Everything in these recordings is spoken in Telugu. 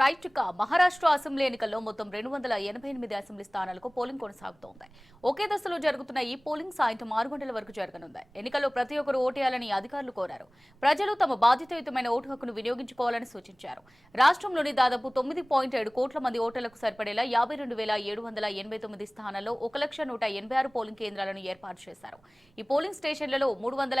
రైట్గా మహారాష్ట్ర అసెంబ్లీ ఎన్నికల్లో మొత్తం రెండు వందల ఎనభై ఎనిమిది అసెంబ్లీ స్థానాలకు పోలింగ్ కొనసాగుతోంది. ఒకే దశలో జరుగుతున్న ఈ పోలింగ్ సాయంత్రం ఆరు గంటల వరకు జరగనుంది. ఎన్నికల్లో ప్రతి ఒక్కరు ఓటేయాలని అధికారులు కోరారు. ప్రజలు తమ బాధ్యతాయుతమైన ఓటు హక్కును వినియోగించుకోవాలని సూచించారు. రాష్ట్రంలోని దాదాపు తొమ్మిది పాయింట్ ఏడు కోట్ల మంది ఓటర్లకు సరిపడేలా యాభై రెండు వేల ఏడు వందల ఎనభై తొమ్మిది స్థానాల్లో ఒక లక్ష నూట ఎనభై ఆరు పోలింగ్ కేంద్రాలను ఏర్పాటు చేశారు. ఈ పోలింగ్ స్టేషన్లలో మూడు వందల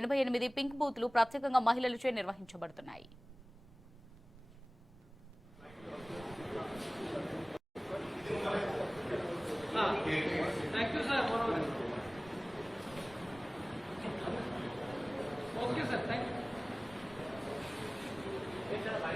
ఎనభై ఎనిమిది పింక్ బూత్లు ప్రత్యేకంగా మహిళలచే నిర్వహించబడుతున్నాయి.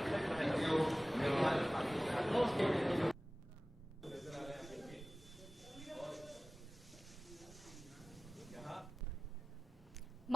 Thank you.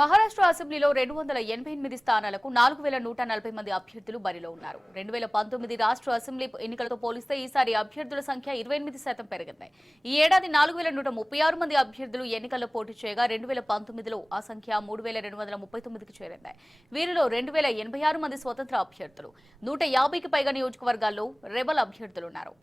మహారాష్ట్ర అసెంబ్లీలో రెండు వందల ఎనభై ఎనిమిది స్థానాలకు నాలుగు వేల నూట నలభై మంది అభ్యర్థులు బరిలో ఉన్నారు. రెండు వేల పంతొమ్మిది రాష్ట్ర అసెంబ్లీ ఎన్నికలతో పోలిస్తే ఈసారి అభ్యర్థుల సంఖ్య ఇరవై ఎనిమిది శాతం పెరిగింది. ఈ ఏడాది నాలుగు వేల నూట ముప్పై ఆరు మంది అభ్యర్థులు ఎన్నికల్లో పోటీ చేయగా రెండు వేల పంతొమ్మిదిలో ఆ సంఖ్య మూడు వేల రెండు వందల ముప్పై తొమ్మిదికి చేరింది. వీరిలో రెండు వేల ఎనభై ఆరు మంది స్వతంత్ర అభ్యర్థులు. నూట యాభైకి పైగా నియోజకవర్గాల్లో రెబల్ అభ్యర్థులున్నారు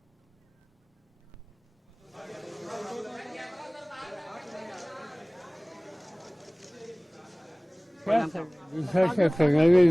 विश्वास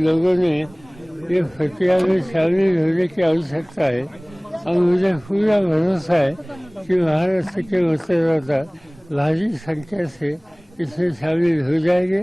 लोगों ने ये फतिया में शामिल होने की आवश्यकता है और मुझे पूरा भरोसा है कि महाराष्ट्र के मतदाता भारी संख्या से इसमें शामिल हो जाएँगे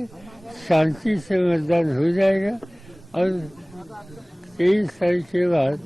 शांति से मतदान हो जाएगा और तेईस तारीख के बाद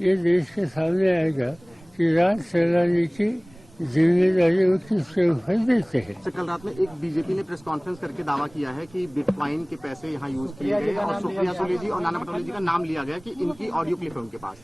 ये देश के सामने आएगा कि राज चलाने की ज़िम्मेदारी किसके ऊपर देते हैं। कल रात में एक बीजेपी ने प्रेस कॉन्फ्रेंस करके दावा किया है कि बिटकॉइन के पैसे यहाँ यूज़ किए गए और सुप्रिया सुले जी और नाना पटोले जी का नाम लिया गया कि इनकी ऑडियो क्लिप है उनके पास।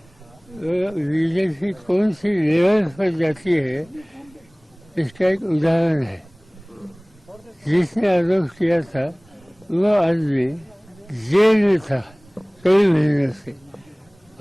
बीजेपी कौन सी लेवल पर जाती है इसका एक उदाहरण है। जिसने आरोप किया था वो आदमी जेल में था कई महीनों से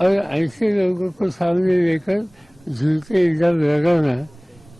और ऐसे लोगों को सामने लेकर झूठे इल्ज़ाम लगाना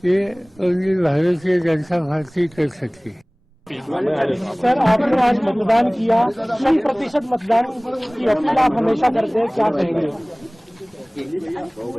ये ओनली भारतीय जनता पार्टी कर सकती है सर आपने आज मतदान किया। शत प्रतिशत मतदान की अपील आप हमेशा करते हैं। क्या कहेंगे?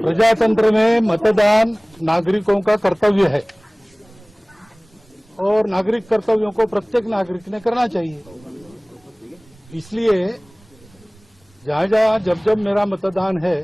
प्रजातंत्र में मतदान नागरिकों का कर्तव्य है और नागरिक कर्तव्यों को प्रत्येक नागरिक ने करना चाहिए। इसलिए जहाँ जहाँ जब जब मेरा मतदान है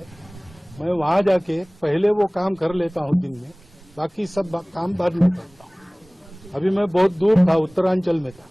मैं वहाँ जाके पहले वो काम कर लेता हूँ दिन में। बाकी सब काम बाद में करता हूँ। अभी मैं बहुत दूर था उत्तरांचल में था।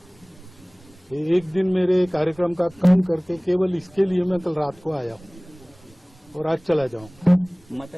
एक दिन मेरे कार्यक्रम का काम करके केवल इसके लिए मैं कल रात को आया हूँ और आज चला जाऊँ।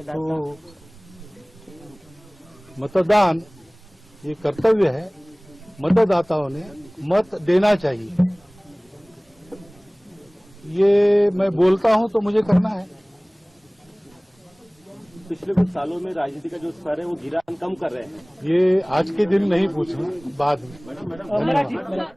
तो मतदान ये कर्तव्य है। मतदाताओं ने मत देना चाहिए। ये मैं बोलता हूँ तो मुझे करना है। पिछले कुछ सालों में राजनीति का जो स्तर है वो गिरा हम कम कर रहे हैं ये आज के दिन नहीं पूछना बाद में धन्यवाद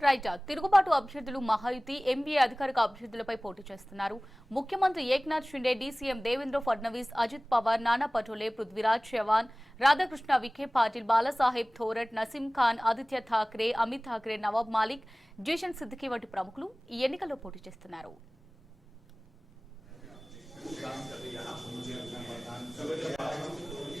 రైట్ తిరుగుబాటు అభ్యర్థులు మహాయుతి ఎంబీఏ అధికారిక అభ్యర్థులపై పోటీ చేస్తున్నారు ముఖ్యమంత్రి ఏక్నాథ్ షిండే డీసీఎం దేవేంద్ర ఫడ్నవీస్ అజిత్ పవార్ నానా పటోలే పృథ్వీరాజ్ చవాన్ రాధాకృష్ణ విఖే పాటిల్ బాలాసాహెబ్ థోరట్ నసీం ఖాన్ ఆదిత్య ఠాక్రే అమిత్ ఠాక్రే నవాబ్ మాలిక్ జీషన్ సిద్దికి వంటి ప్రముఖులు ఈ ఎన్నికల్లో పోటీ చేస్తున్నారు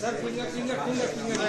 Sir finger finger finger finger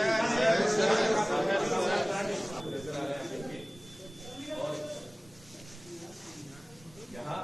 यहाँ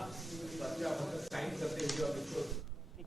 बच्चा साइन करते हुए और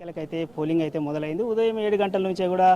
ఎన్నికలకైతే పోలింగ్ అయితే మొదలైంది. ఉదయం ఏడు గంటల నుంచే కూడా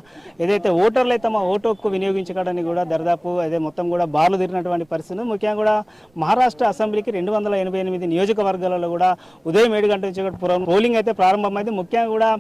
ఏదైతే ఓటర్లు అయితే తమ ఓటు హక్కు వినియోగించుకోవడానికి కూడా దర్దాపు అదే మొత్తం కూడా బార్లు తిరిగినటువంటి పరిస్థితి ముఖ్యంగా కూడా మహారాష్ట్ర అసెంబ్లీకి రెండు వందల ఎనభై ఎనిమిది నియోజకవర్గాలలో కూడా ఉదయం ఏడు గంటల నుంచి కూడా పోలింగ్ అయితే ప్రారంభమైంది. ముఖ్యంగా కూడా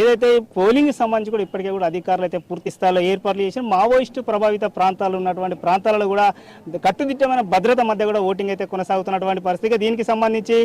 ఏదైతే పోలింగ్ సంబంధించి కూడా ఇప్పటికే కూడా అధికారులు అయితే పూర్తి స్థాయిలో ఏర్పాట్లు చేసి మావోయిస్టు ప్రభావిత ప్రాంతాలు ఉన్నటువంటి ప్రాంతాలలో కూడా కట్టుదిట్టమైన భద్రత మధ్య కూడా ఓటింగ్ అయితే కొనసాగుతున్నటువంటి పరిస్థితి. దీనికి సంబంధించి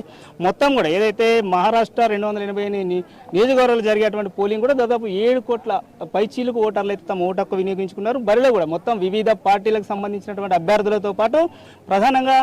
మొత్తం కూడా ఏదైతే మహారాష్ట్ర రెండు వందల ఎనభై నియోజకవర్గ ని- జరిగేటువంటి పోలింగ్ కూడా దాదాపు ఏడు కోట్ల పైచీలకు ఓటర్లు అయితే తమ ఓటు హక్కు వినియోగించుకున్నారు. బరిలో కూడా మొత్తం వివిధ పార్టీలకు సంబంధించినటువంటి అభ్యర్థులతో పాటు ప్రధానంగా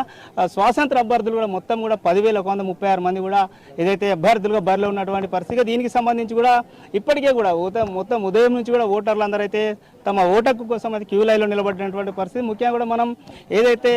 స్వాతంత్ర అభ్యర్థులు కూడా మొత్తం కూడా పదివేల ఒక వంద ముప్పై ఆరు మంది కూడా ఏదైతే అభ్యర్థులుగా బరిలో ఉన్నటువంటి పరిస్థితి దీనికి సంబంధించి కూడా ఇప్పటికే కూడా మొత్తం ఉదయం నుంచి కూడా ఓటర్లు అయితే తమ ఓటక్కు కోసం అయితే క్యూ లైన్లో నిలబడినటువంటి పరిస్థితి. ముఖ్యంగా కూడా మనం ఏదైతే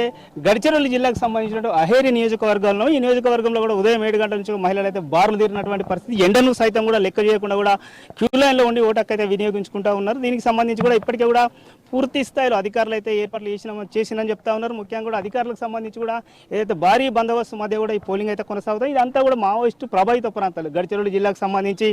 గడిచిరోలి జిల్లాకు సంబంధించిన అహేరి నియోజకవర్గంలో ఈ నియోజకవర్గంలో కూడా ఉదయం ఏడు గంటల నుంచి మహిళలు అయితే బారులు తీరినటువంటి పరిస్థితి ఎండను సైతం కూడా లెక్క చేయకుండా కూడా క్యూ లైన్లో ఉండి ఓటక్కు అయితే వినియోగించుకుంటా ఉన్నారు. దీనికి సంబంధించి కూడా ఇప్పటికే కూడా పూర్తి స్థాయిలో అధికారులు అయితే ఏర్పాట్లు చేసిన చేసినని చెప్తా ఉన్నారు. ముఖ్యంగా కూడా అధికారులకు సంబంధించి కూడా ఏదైతే భారీ బందోబస్తు మధ్య కూడా ఈ పోలింగ్ అయితే కొనసాగుతాయి. ఇదంతా కూడా మావోయిస్టు ప్రభావిత ప్రాంతాలు. గడిచిరోలి జిల్లాకు సంబంధించి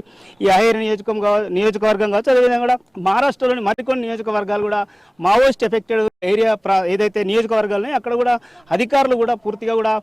ఈ అహేరి నియోజకం నియోజకవర్గం కావచ్చు అదేవిధంగా కూడా మహారాష్ట్రలోని మరికొన్ని నియోజకవర్గాలు కూడా మావోయిస్ట్ ఎఫెక్టెడ్ ఏరియా ప్రా ఏదైతే నియోజకవర్గాలు అక్కడ కూడా అధికారులు కూడా పూర్తిగా కూడా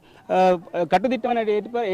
కట్టుదిట్టమైన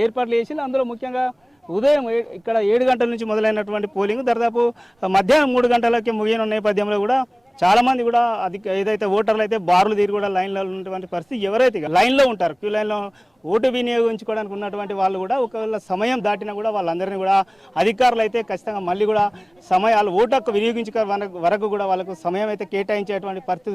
ఏర్పాట్లు చేసి అందులో ముఖ్యంగా ఉదయం ఇక్కడ ఏడు గంటల నుంచి మొదలైనటువంటి పోలింగ్ దాదాపు మధ్యాహ్నం మూడు గంటలకి ముగిన నేపథ్యంలో కూడా చాలా మంది కూడా అది ఏదైతే ఓటర్లు అయితే బార్లు తీరి కూడా లైన్లో ఉన్నటువంటి పరిస్థితి ఎవరైతే ఇక లైన్లో ఉంటారు క్యూ లైన్లో ఓటు వినియోగించుకోవడానికి ఉన్నటువంటి వాళ్ళు కూడా ఒకవేళ సమయం దాటినా కూడా వాళ్ళందరినీ కూడా అధికారులు అయితే ఖచ్చితంగా మళ్ళీ కూడా సమయాలు ఓటు హక్కు వినియోగించుకో వరకు- కూడా వాళ్ళకు సమయం అయితే కేటాయించేటువంటి పరిస్థితి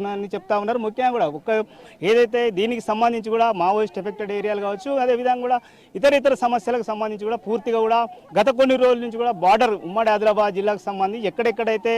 ఉందని చెప్తా ఉన్నారు. ముఖ్యంగా కూడా ఒక ఏదైతే దీనికి సంబంధించి కూడా మావోయిస్ట్ ఎఫెక్టెడ్ ఏరియాలు కావచ్చు అదేవిధంగా కూడా ఇతర ఇతర సమస్యలకు సంబంధించి కూడా పూర్తిగా కూడా గత కొన్ని రోజుల నుంచి కూడా బార్డర్ ఉమ్మడి ఆదిలాబాద్ జిల్లాకు సంబంధించి ఎక్కడెక్కడైతే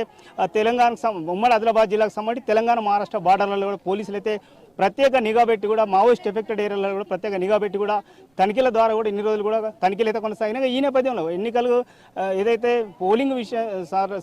తెలంగాణకు ఉమ్మడి ఆదిలాబాద్ జిల్లాకు సంబంధించి తెలంగాణ మహారాష్ట్ర బార్డర్లలో కూడా పోలీసులు అయితే ప్రత్యేక నిఘా పెట్టి కూడా మావోయిస్ట్ ఎఫెక్టెడ్ ఏరియాలో కూడా ప్రత్యేక నిఘా పెట్టి కూడా తనిఖీల ద్వారా కూడా ఇన్ని రోజులు కూడా తనిఖీలు అయితే కొనసాగినాయి. ఈ నేపథ్యంలో ఎన్నికలు ఏదైతే పోలింగ్ విషయ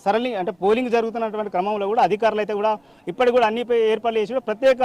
సరళి అంటే పోలింగ్ జరుగుతున్నటువంటి క్రమంలో కూడా అధికారులు అయితే కూడా ఇప్పటికి కూడా అన్ని ఏర్పాట్లు చేసి కూడా ప్రత్యేక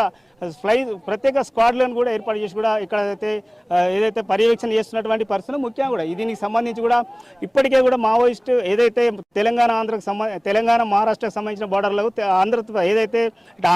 ఫ్లై ప్రత్యేక స్క్వాడ్లను కూడా ఏర్పాటు చేసి కూడా ఇక్కడ అయితే ఏదైతే పర్యవేక్షణ చేస్తున్నటువంటి పరిస్థితులు ముఖ్యంగా కూడా దీనికి సంబంధించి కూడా ఇప్పటికే కూడా మావోయిస్ట్ ఏదైతే తెలంగాణ ఆంధ్రకు సంబంధ తెలంగాణ మహారాష్ట్రకు సంబంధించిన బార్డర్లకు ఆంధ్ర ఏదైతే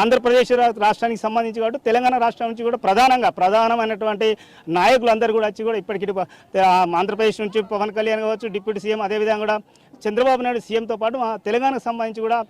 ఆంధ్రప్రదేశ్ రాష్ట్రానికి సంబంధించి కాబట్టి తెలంగాణ రాష్ట్రం నుంచి కూడా ప్రధానంగా ప్రధానమైనటువంటి నాయకులు అందరూ కూడా వచ్చి కూడా ఇప్పటికి ఇటు ఆంధ్రప్రదేశ్ నుంచి పవన్ కళ్యాణ్ కావచ్చు డిప్యూటీ సీఎం అదేవిధంగా కూడా చంద్రబాబు నాయుడు సీఎంతో పాటు తెలంగాణకు సంబంధించి కూడా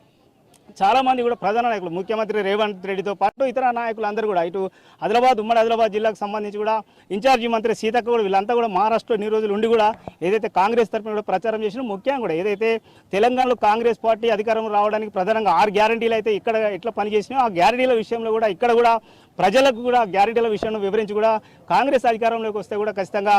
చాలామంది కూడా ప్రధాన నాయకులు ముఖ్యమంత్రి రేవంత్ రెడ్డితో పాటు ఇతర నాయకులు అందరూ కూడా ఇటు ఆదిలాబాద్ ఉమ్మడి ఆదిలాబాద్ జిల్లాకు సంబంధించి కూడా ఇన్ఛార్జి మంత్రి సీతక్క కూడా వీళ్ళంతా కూడా మహారాష్ట్రలో ఇన్ని రోజులు ఉండి కూడా ఏదైతే కాంగ్రెస్ తరఫున కూడా ప్రచారం చేసిన ముఖ్యంగా కూడా ఏదైతే తెలంగాణలో కాంగ్రెస్ పార్టీ అధికారం రావడానికి ప్రధానంగా ఆరు గ్యారంటీలు అయితే ఇక్కడ ఎట్లా పనిచేసినాయో ఆ గ్యారంటీల విషయంలో కూడా ఇక్కడ కూడా ప్రజలకు కూడా గ్యారంటీల విషయంలో వివరించి కూడా కాంగ్రెస్ అధికారంలోకి వస్తే కూడా ఖచ్చితంగా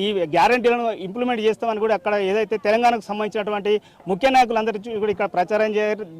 ఈ గ్యారంటీలను ఇంప్లిమెంట్ చేస్తామని కూడా అక్కడ ఏదైతే తెలంగాణకు సంబంధించినటువంటి ముఖ్య నాయకులందరూ కూడా ఇక్కడ ప్రచారం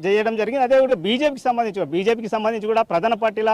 చేయడం జరిగింది. అదే కూడా బీజేపీకి సంబంధించి బీజేపీకి సంబంధించి కూడా ప్రధాన పార్టీల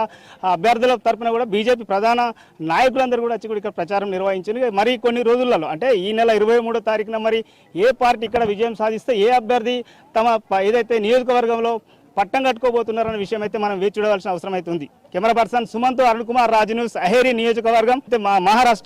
అభ్యర్థుల తరపున కూడా బీజేపీ ప్రధాన నాయకులందరూ కూడా వచ్చి కూడా ఇక్కడ ప్రచారం నిర్వహించింది. మరి కొన్ని రోజులలో అంటే ఈ నెల ఇరవై మూడో తారీఖున మరి ఏ పార్టీ ఇక్కడ విజయం సాధిస్తే ఏ అభ్యర్థి తమ ప- ఏదైతే నియోజకవర్గంలో పట్టం కట్టుకోబోతున్నారన్న విషయం అయితే మనం వేచి చూడవలసిన అవసరం అయితే ఉంది camera person Sumanth Arun Kumar Raju news Aheri నియోజకవర్గం మా మహారాష్ట్ర